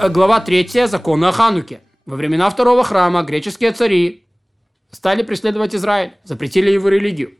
э, глава 3, законы о Хануке. Во времена второго храма греческие цари стали преследовать Израиль, запретили его религию.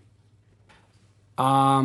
А,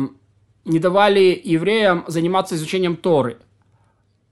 не давали евреям заниматься изучением Торы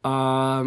а,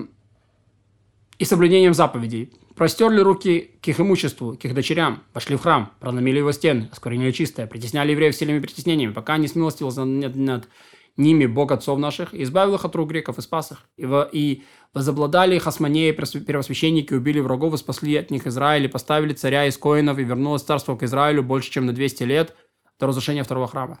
и соблюдением заповедей. Простерли руки к их имуществу, к их дочерям, пошли в храм, проломили его стены, осквернили чистое, притесняли евреев сильными притеснениями, пока не смилостивился над, над ними Бог отцов наших, избавил их от рук греков и спас их. И, во, и возобладали их османеи, первосвященники, убили врагов и спасли от них Израиль, и поставили царя из коинов, и вернулось царство к Израилю больше, чем на 200 лет до разрушения второго храма.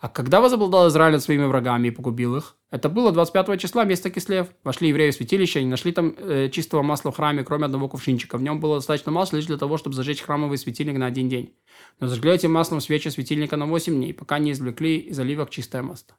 А когда возобладал Израиль своими врагами и погубил их? Это было 25 числа, место Кислев. Вошли евреи в святилище, они нашли там э, чистого масла в храме, кроме одного кувшинчика. В нем было достаточно масла лишь для того, чтобы зажечь храмовый светильник на один день. Но зажгли этим маслом свечи светильника на 8 дней, пока не извлекли из оливок чистое масло.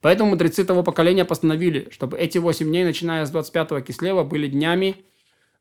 Поэтому мудрецы того поколения постановили, чтобы эти 8 дней, начиная с 25 Кислева, были днями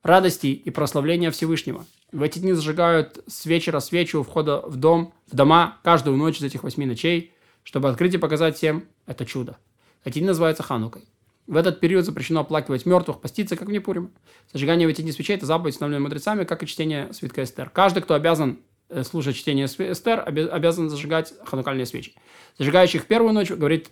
радости и прославления Всевышнего. В эти дни зажигают с вечера свечу у входа в дом, в дома, каждую ночь из этих восьми ночей – чтобы открыть и показать всем это чудо. Эти дни называются Ханукой. В этот период запрещено оплакивать мертвых, поститься, как в Непуриме. Зажигание в эти дни свечей – это заповедь, установленная мудрецами, как и чтение свитка Эстер. Каждый, кто обязан э, слушать чтение Эстер, обязан зажигать ханукальные свечи. Зажигающих первую ночь говорит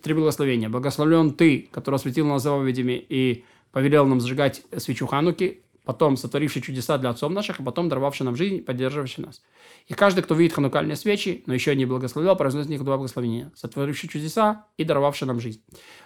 три благословения. «Благословлен ты, который осветил нас заповедями и повелел нам зажигать свечу Хануки, потом сотворивший чудеса для отцов наших, и потом даровавший нам жизнь, поддерживающий нас. И каждый, кто видит ханукальные свечи, но еще не благословил, произносит них два благословения, сотворивший чудеса и даровавший нам жизнь.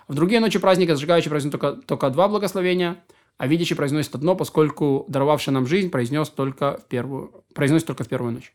В другие ночи праздника зажигающий произносит только, только два благословения, а видящий произносит одно, поскольку даровавший нам жизнь произнес только в первую, произносит только в первую ночь.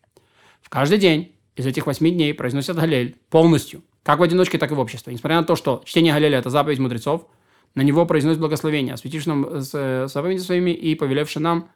В каждый день из этих восьми дней произносят Галель полностью, как в одиночке, так и в обществе. Несмотря на то, что чтение Галеля – это заповедь мудрецов, на него произносит благословение, осветивший нам э, с заповеди своими и повелевший нам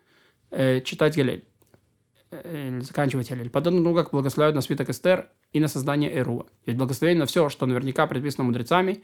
э, читать Галель, э, заканчивать Галель. Подобно тому, как благословляют на свиток Эстер и на создание Эруа. Ведь благословение на все, что наверняка предписано мудрецами,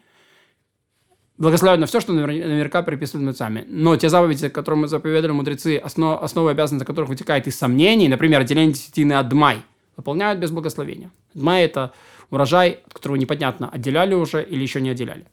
благословляют на все, что наверняка предписано мудрецами. Но те заповеди, которые мы заповедали мудрецы, основ, основы обязанности которых вытекает из сомнений, например, отделение десятины от Дмай, выполняют без благословения. Дмай – это урожай, от которого непонятно, отделяли уже или еще не отделяли.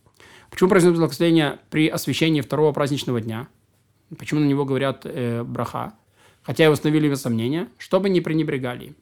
Почему произносят благословение при освящении второго праздничного дня? Почему на него говорят э, браха? Хотя и установили без сомнения, чтобы не пренебрегали им.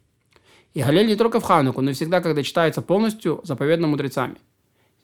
И Галель не только в Хануку, но и всегда, когда читается полностью, заповедно мудрецами.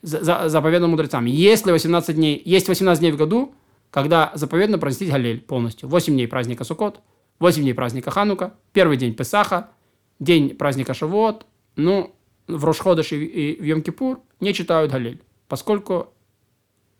За, за, заповедно мудрецами. Если 18 дней, есть 18 дней в году, когда заповедно произносить Галель полностью. 8 дней праздника Сукот, 8 дней праздника Ханука, первый день Песаха, день праздника Шавуот, ну, в Рошходыш и, в Йом-Кипур не читают Галель, поскольку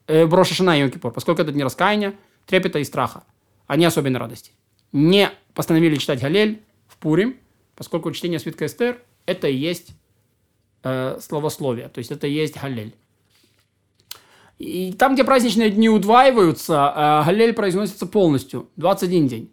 э, Броша Шана и Йом-Кипур, поскольку это не раскаяния, трепета и страха, а не особенной радости. Не постановили читать Галель в Пурим, поскольку чтение свитка Эстер – это и есть э, словословие, то есть это и есть Галель. И там, где праздничные дни удваиваются, э, Галель произносится полностью, 21 день.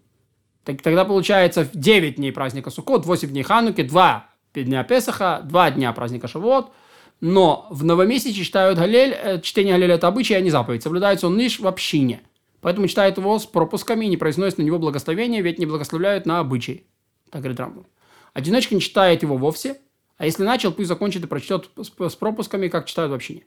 Так, тогда получается 9 дней праздника Суккот, 8 дней Хануки, 2 дня Песаха, 2 дня праздника Шавуот – но в новомесяче читают Галель, э, чтение Галеля – это обычай, а не заповедь. Соблюдается он лишь в общине. Поэтому читают его с пропусками и не произносят на него благословения, ведь не благословляют на обычай. Так говорит Рамбам. Одиночка не читает его вовсе, а если начал, пусть закончит и прочтет с пропусками, как читают в общине.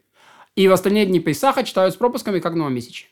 И в остальные дни Пейсаха читают с пропусками, как новомесяче.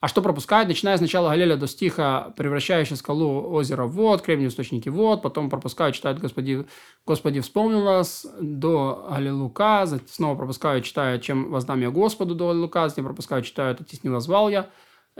А что пропускают? Начиная с начала Галеля до стиха, превращающий скалу озера в вод, кремний источники вод, потом пропускают, читают Господи, Господи вспомнил нас до Аллилука, снова пропускают, читают, чем воздам я Господу до Аллилука, затем пропускают, читают, оттеснил звал я,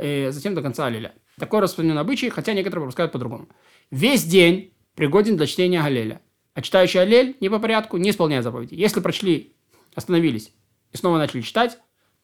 и затем до конца Аллеля. Такой распространен обычай, хотя некоторые пропускают по-другому. Весь день пригоден для чтения Галеля. А читающий Аллель не по порядку не исполняет заповеди. Если прочли, остановились и снова начали читать,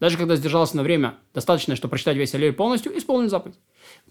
даже когда сдержался на время, достаточно, чтобы прочитать весь Аллель полностью, исполнен заповедь.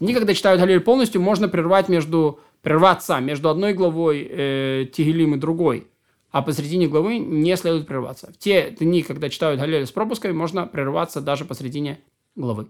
Никогда читают Аллель полностью, можно прервать между, прерваться между одной главой э, Тигелим и другой, а посредине главы не следует прерваться. В те дни, когда читают Галель с пропусками, можно прерваться даже посредине главы.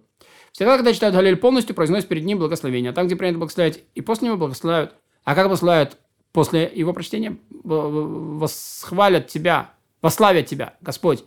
Всегда, когда читают Галель полностью, произносят перед ним благословение. А там, где принято благословлять, и после него благословляют. А как благословляют после его прочтения? Восхвалят тебя, вославят тебя, Господь.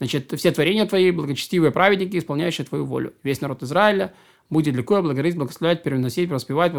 Значит, все творения твои, благочестивые праведники, исполняющие твою волю. Весь народ Израиля будет легко благодарить, благословлять, переносить, воспевать,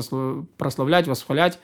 прославлять, восхвалять,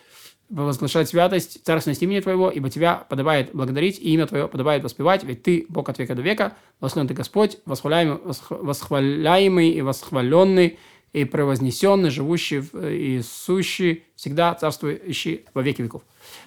возглашать святость, царственность имени Твоего, ибо Тебя подобает благодарить, и имя Твое подобает воспевать, ведь Ты Бог от века до века, благословен Ты Господь, восхваляемый, восхваляемый и восхваленный, и превознесенный, живущий и сущий, всегда царствующий во веки веков.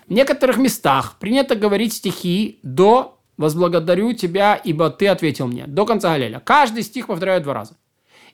В некоторых местах принято говорить стихи до «возблагодарю тебя, ибо ты ответил мне» до конца Галеля. Каждый стих повторяют два раза.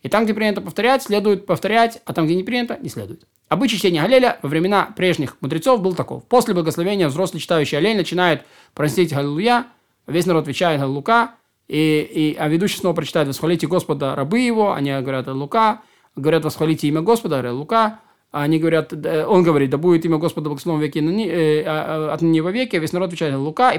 И там, где принято повторять, следует повторять, а там, где не принято, не следует. Обычай чтения Галеля во времена прежних мудрецов был таков. После благословения взрослый читающий Галель начинает произносить Галилуя, весь народ отвечает Галилука, и, и, а ведущий снова прочитает «Восхвалите Господа, рабы его», они говорят Лука, говорят «Восхвалите имя Господа», говорят Лука, они говорят, он говорит, да будет имя Господа благословен э, а, а, отныне во веки, а весь народ отвечает Лука, и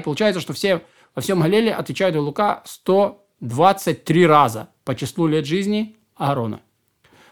получается, что все во всем Галеле отвечают Лука 123 раза по числу лет жизни Аарона.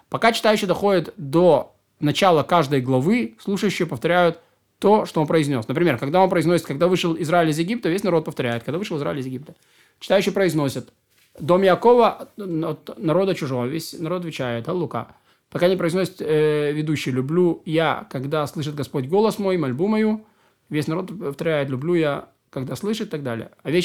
Пока читающий доходит до начала каждой главы, слушающие повторяют то, что он произнес. Например, когда он произносит, когда вышел Израиль из Египта, весь народ повторяет, когда вышел Израиль из Египта. Читающий произносит, дом Якова от народа чужого, весь народ отвечает, Лука. Пока не произносит э, ведущий, люблю я, когда слышит Господь голос мой, мольбу мою, весь народ повторяет, люблю я, когда слышит и так далее. А, весь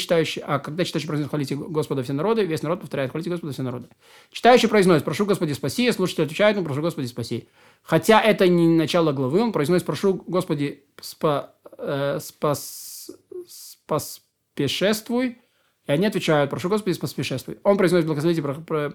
читающий, а когда читающий произносит «Хвалите Господа все народы», весь народ повторяет «Хвалите Господа все народы». Читающий произносит «Прошу Господи спаси», а слушатель отвечает ему «Прошу Господи спаси». Хотя это не начало главы, он произносит «Прошу Господи спа, э, спас, спаспешествуй», и они отвечают «Прошу Господи спаспешествуй». Он произносит «Благословите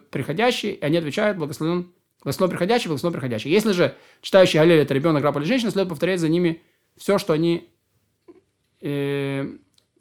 приходящий», и они отвечают «Благословен Благословен приходящий, благословен приходящий. Если же читающий Галилей – это ребенок, раб или женщина, следует повторять за ними все, что они э,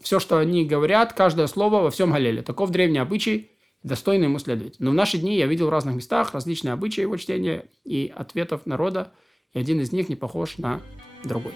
все, что они говорят, каждое слово во всем Галеле. Таков древний обычай, достойный ему следовать. Но в наши дни я видел в разных местах различные обычаи его чтения и ответов народа, и один из них не похож на другой.